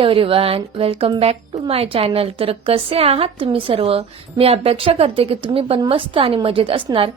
Hi everyone welcome back to my channel तर कसे आहात तुम्ही सर्व? मी अपेक्षा करते की तुम्ही पण मस्त आणि मजेत असणार.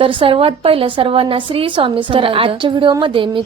तर सर्वात पहिलं सर्वांना श्री स्वामी तर आजच्या व्हिडिओमध्ये मी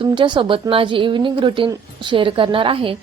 तुमच्यासोबत माझी इव्हिनिंग रुटीन शेअर करणार आहे.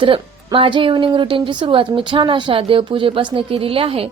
तर माझ्या इव्हिनिंग रुटीनची सुरुवात मी छान अशा देवपूजेपासून केलेली आहे.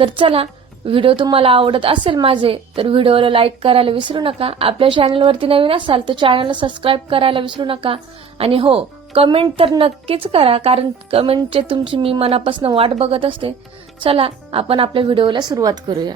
तर चला व्हिडिओ तुम्हाला आवडत असेल माझे तर व्हिडिओला लाईक करायला विसरू नका. आपल्या चॅनलवरती नवीन असाल तर चॅनलला सबस्क्राईब करायला विसरू नका. आणि हो कमेंट तर नक्कीच करा कारण कमेंटचे तुमची मी मनापासून वाट बघत असते. चला आपण आपल्या व्हिडिओला सुरुवात करूया.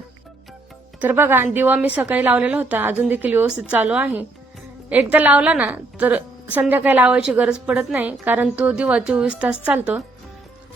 तर बघा दिवा मी सकाळी लावलेला होता. अजून देखील व्यवस्थित चालू आहे. एकदा लावला ना तर संध्याकाळी लावायची गरज पडत नाही कारण तो दिवा चोवीस तास चालतो.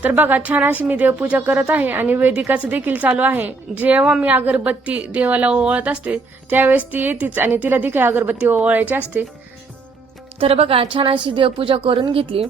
तर बघा छान अशी मी देवपूजा करत आहे आणि वेदिकाचं देखील चालू आहे. जेव्हा मी अगरबत्ती देवाला ओवाळत असते त्यावेळेस ती येतीच आणि तिला देखील अगरबत्ती ओवाळायची असते. तर बघा छान अशी देवपूजा करून घेतली.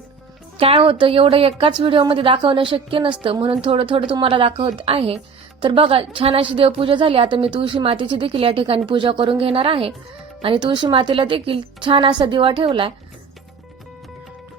काय होतं एवढं एकाच व्हिडिओमध्ये दाखवणं शक्य नसतं म्हणून थोडं थोडं तुम्हाला दाखवत आहे. तर बघा छान अशी देवपूजा झाली. आता मी तुळशी मातेची देखील या ठिकाणी पूजा करून घेणार आहे. आणि तुळशी मातेला देखील छान असा दिवा ठेवलाय.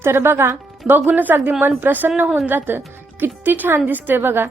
तर बघा बघूनच अगदी मन प्रसन्न होऊन जातं. किती छान दिसतंय बघा.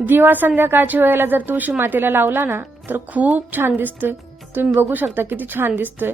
दिवा संध्याकाळच्या वेळेला जर तुळशी मातेला लावला ना तर खूप छान दिसतोय. तुम्ही बघू शकता किती छान दिसतोय.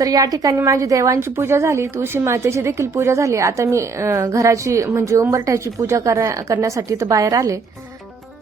तर या ठिकाणी माझी देवांची पूजा झाली तुळशी मातेची देखील पूजा झाली. आता मी घराची म्हणजे उंबरठ्याची पूजा करण्यासाठी तर बाहेर आले.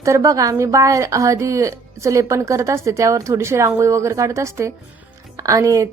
तर बघा मी बाहेर हळदीचं लेपन करत असते त्यावर थोडीशी रांगोळी वगैरे काढत असते. आणि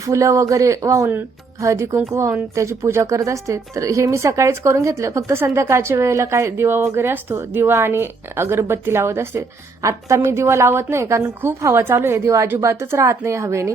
फुलं वगैरे वाहून हळदी कुंकू वाहून त्याची पूजा करत असते. तर हे मी सकाळीच करून घेतलं. फक्त संध्याकाळच्या वेळेला काय दिवा वगैरे असतो दिवा आणि अगरबत्ती लावत असते. आता मी दिवा लावत नाही कारण खूप हवा चालू आहे. दिवा अजिबातच राहत नाही हवेने.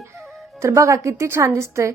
तर बघा किती छान दिसतंय.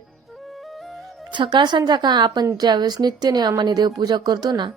सकाळ संध्याकाळ आपण ज्यावेळेस नित्य नियमाने देवपूजा करतो ना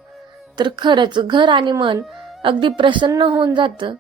तर खरंच घर आणि मन अगदी प्रसन्न होऊन जातं.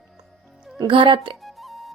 घरात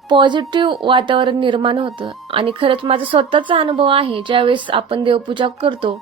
पॉझिटिव्ह वातावरण निर्माण होतं आणि खरंच माझा स्वतःचा अनुभव आहे ज्यावेळेस आपण देवपूजा करतो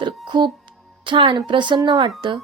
तर खूप छान प्रसन्न वाटतं.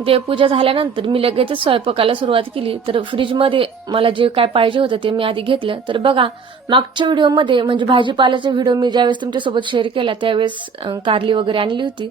देवपूजा झाल्यानंतर मी लगेचच स्वयंपाकाला सुरुवात केली. तर फ्रीजमध्ये मला जे काय पाहिजे होतं ते मी आधी घेतलं. तर बघा मागच्या व्हिडिओमध्ये म्हणजे भाजीपाल्याचा व्हिडिओ मी ज्यावेळेस तुमच्यासोबत शेअर केला त्यावेळेस कारली वगैरे आणली होती.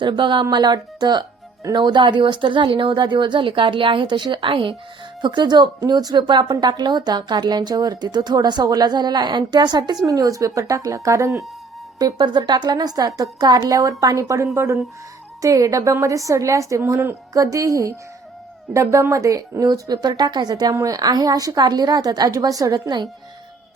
तर बघा मला वाटतं नऊ दहा दिवस तर झाले नऊ दहा दिवस झाले कारली आहे तशी आहे. फक्त जो न्यूजपेपर आपण टाकला होता कारल्यांच्या वरती तो थोडासा ओला झालेला आहे. आणि त्यासाठीच मी न्यूजपेपर टाकला. कारण पेपर जर टाकला नसता तर कारल्यावर पाणी पडून पडून ते डब्यामध्ये सडले असते म्हणून कधीही डब्यामध्ये न्यूजपेपर टाकायचा. त्यामुळे आहे अशी कारली राहतात अजिबात सडत नाही.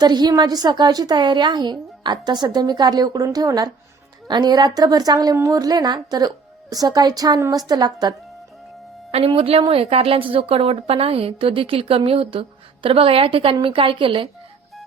तर ही माझी सकाळची तयारी आहे. आता सध्या मी कारले उकडून ठेवणार. आणि रात्रभर चांगले मुरले ना तर सकाळी छान मस्त लागतात. आणि मुरल्यामुळे कारल्यांचा जो कडवटपणा आहे तो देखील कमी होतो. तर बघा या ठिकाणी मी काय केलंय?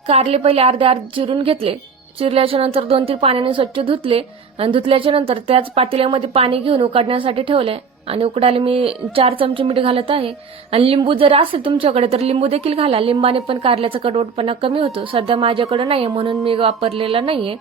कारले पहिले अर्धे अर्ध चिरून घेतले. चिरल्याच्या नंतर दोन तीन पाण्याने स्वच्छ धुतले. आणि धुतल्याच्या नंतर त्याच पातेल्यामध्ये पाणी घेऊन उकडण्यासाठी ठेवले आणि उकडायला मी चार चमचे मीठ घालत आहे. आणि लिंबू जर असेल तुमच्याकडे तर लिंबू देखील घाला. लिंबाने पण कारल्याचा कडवटपणा कमी होतो. सध्या माझ्याकडे नाहीये म्हणून मी वापरलेला नाहीये.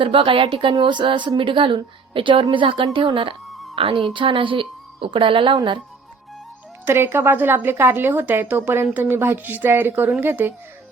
तर बघा या ठिकाणी असं मीठ घालून याच्यावर मी झाकण ठेवणार आणि छान अशी उकडायला लावणार. तर एका बाजूला आपले कारले होते तोपर्यंत मी भाजीची तयारी करून घेते.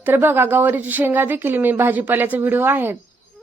तर बघा गवारीची शेंगा देखील मी भाजीपाल्याचे व्हिडिओ आहेत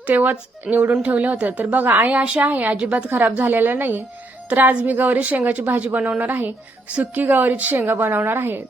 तेव्हाच निवडून ठेवले होते. तर बघा आई अशी आहे अजिबात खराब झालेला नाही तर आज मी गवारी शेंगाची भाजी बनवणार आहे सुकी गवारीची शेंगा बनवणार आहे.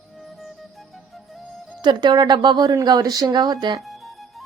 तर तेवढा डब्बा भरून गवारी शेंगा होत्या.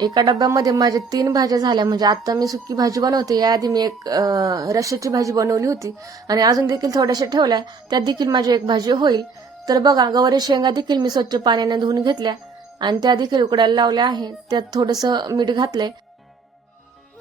एका डब्यामध्ये माझ्या तीन भाज्या झाल्या म्हणजे आता मी सुकी भाजी बनवते. याआधी मी एक रश्याची भाजी बनवली होती आणि अजून देखील थोड्याशा ठेवल्या त्यात देखील माझी एक भाजी होईल. तर बघा गवारी शेंगा देखील मी स्वच्छ पाण्याने धुवून घेतल्या. आणि त्या देखील उकडायला लावल्या आहे. त्यात थोडंसं मीठ घातलंय.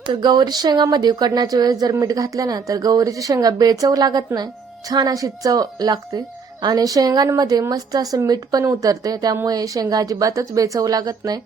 तर गौरी शेंगामध्ये उकडण्याच्या वेळेस जर मीठ घातलं ना तर गौरीची शेंगा बेचव लागत नाही. छान अशी चव लागते. आणि शेंगांमध्ये मस्त असं मीठ पण उतरते त्यामुळे शेंगा अजिबातच बेचव लागत नाही.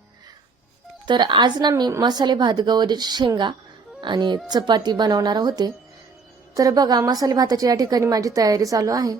तर आज ना मी मसाले भात गवरीची शेंगा आणि चपाती बनवणार होते. तर बघा मसाले भाताची या ठिकाणी माझी तयारी चालू आहे.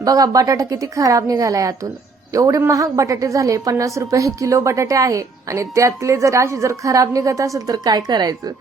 बघा बटाटा किती खराब निघाला यातून. एवढे महाग बटाटे झाले पन्नास रुपये किलो बटाटे आहे. आणि त्यातले जर असे जर खराब निघत असेल तर काय करायचं?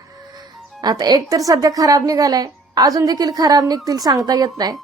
आता एक तर सध्या खराब निघालाय. अजून देखील खराब निघतील सांगता येत नाही.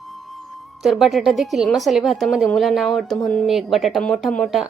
तर बटाटा देखील मसाले भातामध्ये मुलांना आवडतं म्हणून मी एक बटाटा मोठा मोठा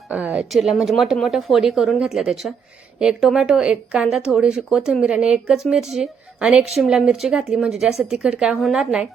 चिरला म्हणजे मोठ्या मोठ्या फोडी करून घेतल्या त्याच्या. एक टोमॅटो एक कांदा थोडीशी कोथिंबीर आणि एकच मिरची आणि एक शिमला मिरची घातली म्हणजे जास्त तिखट काय होणार नाही.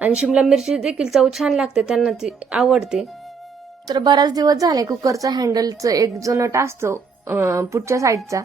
आणि शिमला मिरची देखील चव छान लागते त्यांना ती आवडते. तर बराच दिवस झाले कुकरचा हँडलचं एक जो नट असतो पुढच्या साईडचा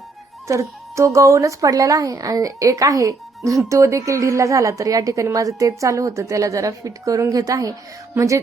तर तो गळूनच पडलेला आहे आणि एक आहे. तो देखील ढिल्ला झाला तर या ठिकाणी माझं तेच चालू होतं. त्याला जरा फिट करून घेत आहे. म्हणजे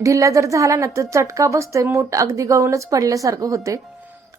ढिल्ला जर झाला ना तर चटका बसतोय मूठ अगदी गळूनच पडल्यासारखं होते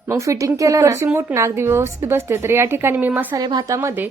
मग फिटिंग केलं ना मूठ ना अगदी व्यवस्थित बसते. तर या ठिकाणी मी मसाले भातामध्ये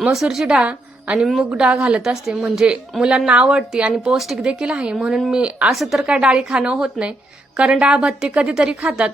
मसूरची डाळ आणि मूग डाळ घालत असते. म्हणजे मुलांना आवडते आणि पौष्टिक देखील आहे. म्हणून मी असं तर काय डाळी खाणं होत नाही. कारण डाळ भात ते कधीतरी खातात.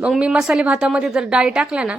मग मी मसाले भातामध्ये जर डाळी टाकल्या ना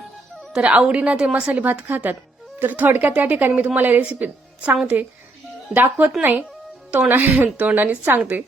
तर आवडीनं ते मसाले भात खातात. तर थोडक्यात त्या ठिकाणी मी तुम्हाला रेसिपी सांगते. दाखवत नाही तोंडा तोंडानेच सांगते.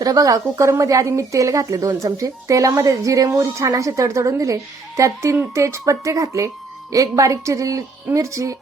तर बघा कुकरमध्ये आधी मी तेल घातले दोन चमचे. तेलामध्ये जिरे मोहरी छान असे तडतडून दिले. त्यात तीन तेजपत्ते घातले. एक बारीक चिरलेली मिरची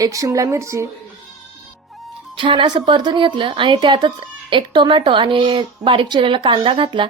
एक शिमला मिरची. छान असं परतून घेतलं आणि त्यातच एक टोमॅटो आणि बारीक चिरलेला कांदा घातला.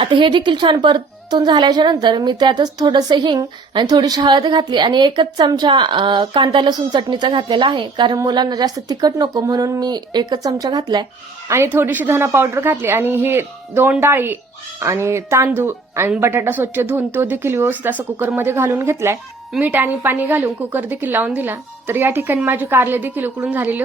आता हे देखील छान परत परतून झाल्याच्यानंतर मी त्यातच थोडंसं हिंग आणि थोडीशी हळद घातली आणि एकच चमचा कांदा लसूण चटणीचा घातलेला आहे. कारण मुलांना जास्त तिखट नको म्हणून मी एकच चमचा घातलाय. आणि थोडीशी धना पावडर घातली आणि हे दोन डाळी आणि तांदूळ आणि बटाटा स्वच्छ धुवून तो देखील व्यवस्थित असं कुकरमध्ये घालून घेतलाय. मीठ आणि पाणी घालून कुकर देखील लावून दिला. तर या ठिकाणी माझे कारले देखील उकळून झालेले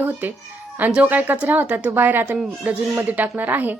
होते. आणि जो काही कचरा होता तो बाहेर आता मी डझनमध्ये टाकणार आहे.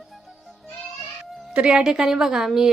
तर या ठिकाणी बघा मी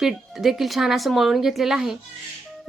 पीठ देखील छान असं मळून घेतलेलं आहे.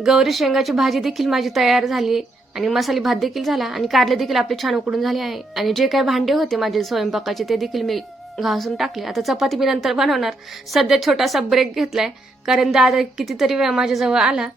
गौरी शेंगाची भाजी देखील माझी तयार झाली आणि मसाले भात देखील झाला आणि कारले देखील आपले छान उकडून झाले आहे. आणि जे काही भांडे होते माझे स्वयंपाकाचे ते देखील मी घासून टाकले. आता चपाती मी नंतर बनवणार. सध्या छोटासा ब्रेक घेतलाय कारण दादा कितीतरी वेळा माझ्याजवळ आला.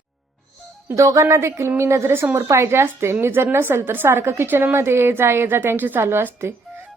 दोघांना देखील मी नजरेसमोर पाहिजे असते. मी जर नसेल तर सारखं किचनमध्ये ये जा ये जा त्यांचे चालू असते.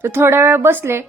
तर थोड्या वेळ बसले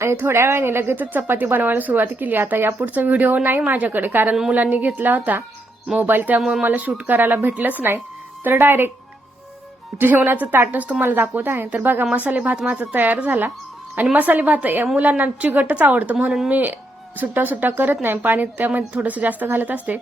आणि थोड्या वेळाने लगेचच चपाती बनवायला सुरुवात केली. आता या पुढचा व्हिडिओ नाही माझ्याकडे कारण मुलांनी घेतला होता. मोबाईल त्यामुळे मला शूट करायला भेटलंच नाही. तर डायरेक्ट जेवणाचं ताटच तुम्हाला दाखवत आहे. तर बघा मसाले भात माझा तयार झाला. आणि मसाले भात या मुलांना चिकटच आवडतं म्हणून मी सुट्टा सुट्टा करत नाही. पाणी त्यामध्ये थोडंसं जास्त घालत असते.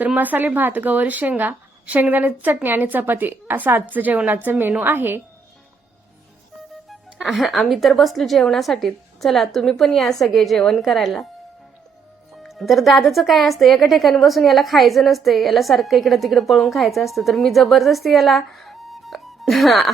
तर मसाले भात गवारी शेंगा शेंगदाण्याची चटणी आणि चपाती असं आजचं जेवणाचं मेनू आहे. आम्ही तर बसलो जेवणासाठी. चला तुम्ही पण या सगळे जेवण करायला. तर दादाचं काय असतं एका ठिकाणी बसून याला खायचं नसतं याला सारखं इकडं तिकडं पळून खायचं असतं. तर मी जबरदस्ती याला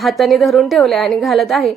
हाताने धरून ठेवले आणि घालत आहे.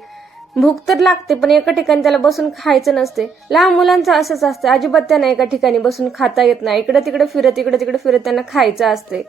भूक तर लागते पण एका ठिकाणी त्याला बसून खायचं नसते. लहान मुलांचं असंच असतं अजिबात त्यांना एका ठिकाणी बसून खाता येत नाही. इकडे तिकडे फिरत इकडे तिकडे फिरत त्यांना खायचं असते.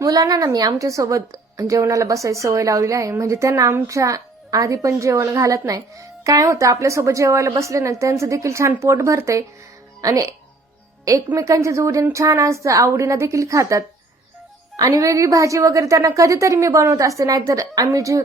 मुलांना ना मी आमच्यासोबत जेवणाला बसायची सवय लावलेली आहे. म्हणजे त्यांना आमच्या आधी पण जेवण घालत नाही. काय होतं आपल्यासोबत जेवायला बसले ना त्यांचं देखील छान पोट भरते आणि एकमेकांच्या जोडीने छान असतं आवडीनं देखील खातात. आणि वेगळी भाजी वगैरे त्यांना कधीतरी मी बनवत असते नाहीतर आम्ही जे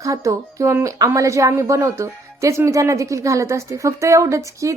खातो किंवा मी आम्हाला जे आम्ही बनवतो तेच मी त्यांना देखील घालत असते. फक्त एवढंच की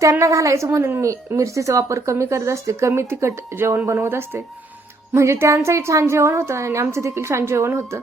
त्यांना घालायचं म्हणून मी मिरचीचा वापर कमी करत असते कमी तिखट जेवण बनवत असते. म्हणजे त्यांचंही छान जेवण होतं आणि आमचं देखील छान जेवण होतं.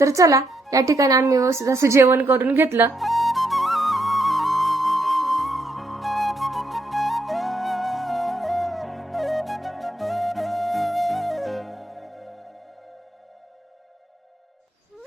तर चला या ठिकाणी आम्ही व्यवस्थित असं जेवण करून घेतलं.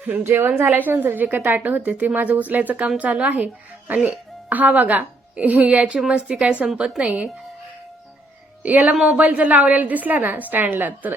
जेवण झाल्याच्यानंतर जे काही ताटं होते ते माझं उचलायचं काम चालू आहे. आणि हा बघा याची मस्ती काय संपत नाहीये. याला मोबाईल जर लावलेला दिसला ना स्टँडला तर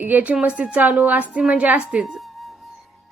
याची मस्ती चालू असती म्हणजे असतीच.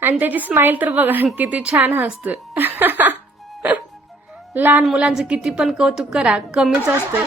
आणि त्याची स्माईल तर बघा किती छान हसतं लहान मुलांचं किती पण कौतुक करा कमीच असतं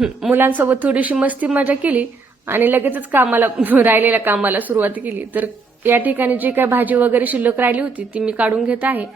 मुलांसोबत थोडीशी मस्ती मजा केली आणि लगेचच कामाला राहिलेल्या कामाला सुरुवात केली. तर या ठिकाणी जी काय भाजी वगैरे शिल्लक राहिली होती ती मी काढून घेत आहे.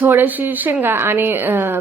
थोडीशी शेंगा आणि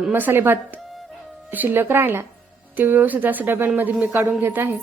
मसाले भात शिल्लक राहिला ते व्यवस्थित असं डब्यांमध्ये मी काढून घेत आहे.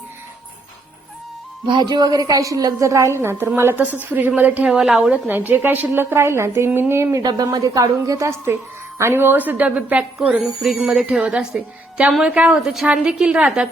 भाजी वगैरे काही शिल्लक जर राहिली ना तर मला तसंच फ्रीजमध्ये ठेवायला आवडत नाही. जे काही शिल्लक राहील ना ते मी नेहमी डब्यामध्ये काढून घेत असते. आणि व्यवस्थित डबे पॅक करून फ्रीजमध्ये ठेवत असते. त्यामुळे काय होतं छान देखील राहतात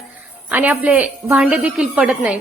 आणि आपले भांडे देखील पडत नाही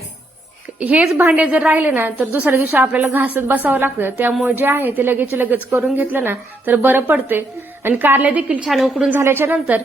हेच भांडे जर राहिले ना तर दुसऱ्या दिवशी आपल्याला घासत बसावं लागतं. त्यामुळे जे आहे ते लगेच लगेच करून घेतलं ना तर बरं पडते आणि कारले देखील छान उकडून झाल्याच्यानंतर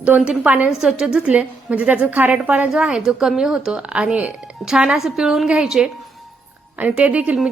दोन तीन पाण्याने स्वच्छ धुतले. म्हणजे त्याचा खारटपणा जो आहे तो कमी होतो. आणि छान असं पिळून घ्यायचे. आणि ते देखील मी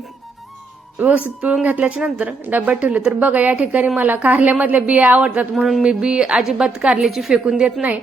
व्यवस्थित पिळून घेतल्याच्या नंतर डब्यात ठेवले. तर बघा या ठिकाणी मला कारल्यामधल्या बिया आवडतात म्हणून मी बी अजिबात कारल्याची फेकून देत नाही.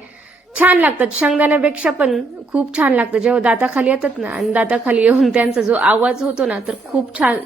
छान लागतात. शेंगदाण्यापेक्षा पण खूप छान लागतं. जेव्हा दाताखाली येतात ना आणि दाताखाली येऊन त्यांचा जो आवाज होतो ना तर खूप छान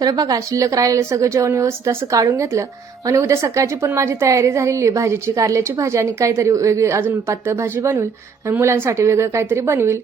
तर बघा शिल्लक राहिलेलं सगळं जेवण व्यवस्थित असं काढून घेतलं. आणि उद्या सकाळची पण माझी तयारी झालेली आहे. भाजीची कारल्याची भाजी आणि काहीतरी वेगळी अजून पातळ भाजी बनवेल आणि मुलांसाठी वेगळं काहीतरी बनवेल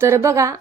तर बघा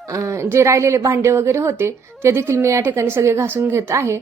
जे राहिलेले भांडे वगैरे होते ते देखील मी या ठिकाणी सगळे घासून घेत आहे.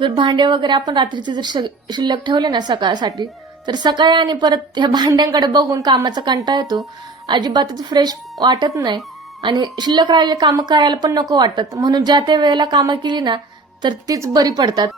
जर भांडे वगैरे आपण रात्रीचे जर शिल्लक ठेवले ना सकाळसाठी तर सकाळी आणि परत ह्या भांड्यांकडे बघून कामाचा कंटाळा येतो. अजिबातच फ्रेश वाटत नाही. आणि शिल्लक राहिलेले कामं करायला पण नको वाटत. म्हणून ज्या त्या वेळेला कामं केली ना तर तीच बरी पडतात.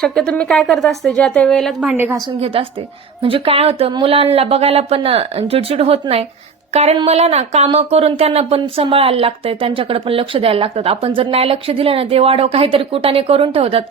शक्यतो मी काय करत असते ज्या त्या वेळेलाच भांडे घासून घेत असते. म्हणजे काय होतं मुलांना बघायला पण चिडचिड होत नाही. कारण मला ना कामं करून त्यांना पण सांभाळायला लागतंय त्यांच्याकडे पण लक्ष द्यायला लागतात. आपण जर नाही लक्ष दिलं ना ते वाढव काहीतरी कुटाने करून ठेवतात.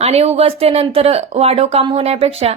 आणि उगच ते नंतर वाढव काम होण्यापेक्षा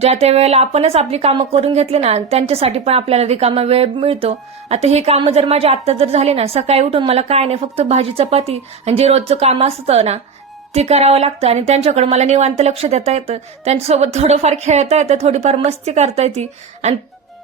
ज्या त्या वेळेला आपणच आपली कामं करून घेतली ना त्यांच्यासाठी पण आपल्याला रिकामा वेळ मिळतो. आता ही कामं जर माझी आत्ता जर झाली ना सकाळी उठून मला काय नाही फक्त भाजी चपाती आणि जे रोजचं काम असतं ना ते करावं लागतं. आणि त्यांच्याकडे मला निवांत लक्ष देता येतं. त्यांच्यासोबत थोडंफार खेळता येतं थोडीफार मस्ती करता येते. आणि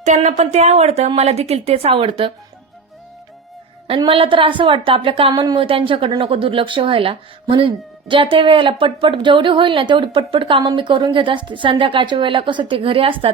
त्यांना पण ते आवडतं. मला देखील तेच आवडतं. आणि मला तर असं वाटतं आपल्या कामांमुळे त्यांच्याकडे नको दुर्लक्ष व्हायला. म्हणून ज्या त्या वेळेला पटपट जेवढी होईल ना तेवढी पटपट कामं मी करून घेत असते. संध्याकाळच्या वेळेला कसं ते घरी असतात.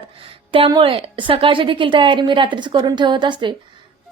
त्यामुळे सकाळची देखील तयारी मी रात्रीच करून ठेवत असते.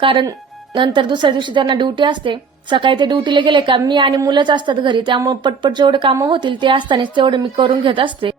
कारण नंतर दुसऱ्या दिवशी त्यांना ड्युटी असते. सकाळी ते ड्युटीला गेले का मी आणि मुलंच असतात घरी त्यामुळे पटपट जेवढे कामं होतील ते असतानाच तेवढे मी करून घेत असते.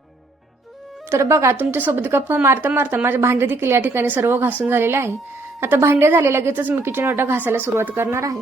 तर बघा तुमच्यासोबत गप्पा मारता मारता माझे भांडे देखील या ठिकाणी सर्व घासून झालेले आहे. आता भांडे झाले लगेचच मी किचन ओटा घासायला सुरुवात करणार आहे.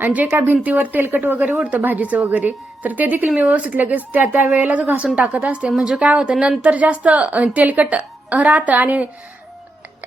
आणि जे काय भिंतीवर तेलकट वगैरे उडतं भाजीचं वगैरे तर ते देखील मी व्यवस्थित लगेच त्या त्या वेळेलाच घासून टाकत असते. म्हणजे काय होतं नंतर जास्त तेलकट राहतं आणि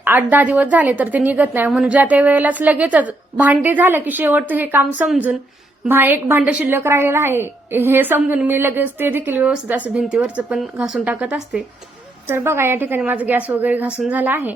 आठ दहा दिवस झाले तर ते निघत नाही. म्हणून ज्या त्या वेळेलाच लगेचच भांडी झालं की शेवटचं हे काम समजून भा एक भांड शिल्लक राहिलेलं आहे हे समजून मी लगेच ते देखील व्यवस्थित असं भिंतीवरचं पण घासून टाकत असते. तर बघा या ठिकाणी माझा गॅस वगैरे घासून झाला आहे.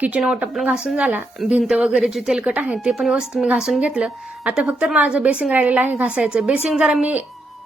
किचन ओटा पण घासून झाला. भिंत वगैरे जे तेलकट आहे ते पण व्यवस्थित मी घासून घेतलं. आता फक्त माझं बेसिंग राहिलेलं आहे घासायचं. बेसिंग जरा मी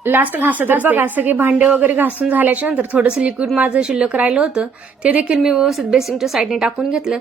लास्ट घासत असते. बघा सगळे भांडे वगैरे घासून झाल्याच्यानंतर थोडंसं लिक्विड माझं शिल्लक राहिलं होतं. ते देखील मी व्यवस्थित बेसिंगच्या साईडने टाकून घेतलं.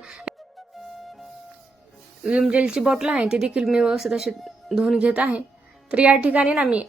विम जेलची बॉटल आहे ती देखील मी व्यवस्थित अशी धुवून घेत आहे. तर या ठिकाणी ना मी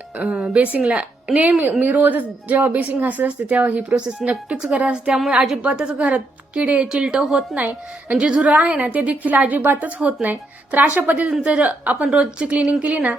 बेसिंगला नेहमी मी रोज जेव्हा बेसिंग घासत असते तेव्हा ही प्रोसेस नक्कीच करत असते. त्यामुळे अजिबातच घरात किडे चिलट होत नाही. आणि जे झुरळ आहे ना ते देखील अजिबातच होत नाही. तर अशा पद्धतीने जर आपण रोजची क्लिनिंग केली ना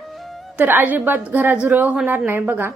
तर अजिबात घरात झुरळ होणार नाही बघा.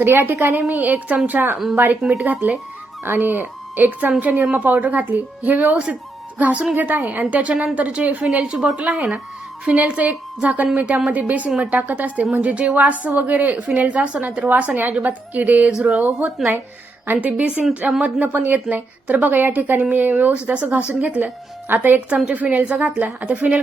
तर या ठिकाणी मी एक चमचा बारीक मीठ घातले आणि एक चमचा निरमा पावडर घातली. हे व्यवस्थित घासून घेत आहे. आणि त्याच्यानंतर जे फिनेलची बॉटल आहे ना फिनेलचं एक झाकण मी त्यामध्ये बेसिंगमध्ये टाकत असते. म्हणजे जे वास वगैरे फिनेलचा असतो ना तर वासाने अजिबात किडे झुरळ होत नाही. आणि ते बेसिंगच्या मधनं पण येत नाही. तर बघा या ठिकाणी मी व्यवस्थित असं घासून घेतलं. आता एक चमचे फिनेलचा घातला. आता फिनेल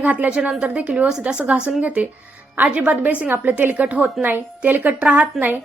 घातल्याच्या नंतर देखील व्यवस्थित असं घासून घेते. अजिबात बेसिंग आपलं तेलकट होत नाही तेलकट राहत नाही.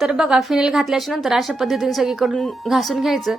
तर बघा फिनेल घातल्याच्या नंतर अशा पद्धतीने सगळीकडून घासून घ्यायचं.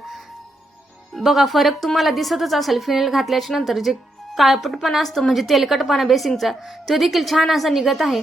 बघा फरक तुम्हाला दिसतच असेल फिनेल घातल्याच्या नंतर जे काळपटपणा असतो म्हणजे तेलकटपणा बेसिंगचा तो देखील छान असा निघत आहे.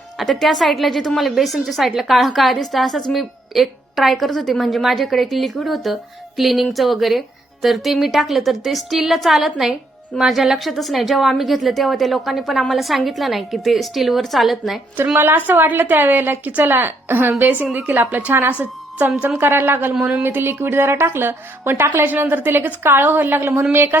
आता त्या साईडला जे तुम्हाला बेसिंगच्या साईडला काळा काळा दिसतं असंच मी एक ट्राय करत होते. म्हणजे माझ्याकडे एक लिक्विड होतं क्लिनिंगचं वगैरे. तर ते मी टाकलं तर ते स्टीलला चालत नाही. माझ्या लक्षातच नाही. जेव्हा आम्ही घेतलं तेव्हा त्या लोकांनी पण आम्हाला सांगितलं नाही की ते स्टीलवर चालत नाही. तर मला असं वाटलं त्यावेळेला की चला बेसिंग देखील आपलं छान असं चमचम करायला लागल म्हणून मी ते लिक्विड जरा टाकलं. पण टाकल्याच्या नंतर ते लगेच काळं व्हायला लागलं म्हणून मी एका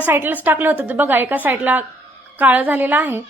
साईडलाच टाकलं होतं. तर बघा एका साईडला काळं झालेलं आहे.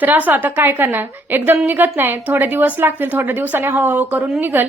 तर असं आता काय करणार? एकदम निघत नाही. थोडे दिवस लागतील थोड्या दिवसाने हळूहळू करून निघल.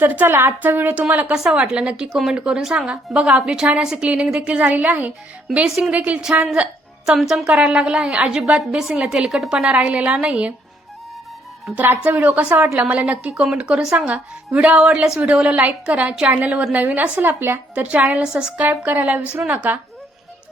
तर चला आजचा व्हिडिओ तुम्हाला कसा वाटला नक्की कमेंट करून सांगा. बघा आपली छान अशी क्लिनिंग देखील झालेली आहे. बेसिंग देखील छान चमचम करायला लागला आहे. अजिबात बेसिंगला तेलकटपणा राहिलेला नाहीये. तर आजचा व्हिडिओ कसा वाटला मला नक्की कमेंट करून सांगा. व्हिडिओ आवडल्यास व्हिडिओला लाईक करा. चॅनलवर नवीन असेल आपल्या तर चॅनलला सबस्क्राईब करायला विसरू नका.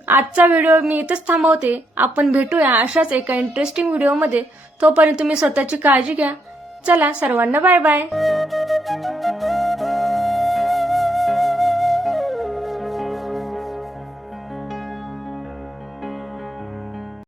आजचा व्हिडिओ मी इथंच थांबवते. आपण भेटूया अशाच एका इंटरेस्टिंग व्हिडिओमध्ये तोपर्यंत तुम्ही स्वतःची काळजी घ्या. चला सर्वांना बाय बाय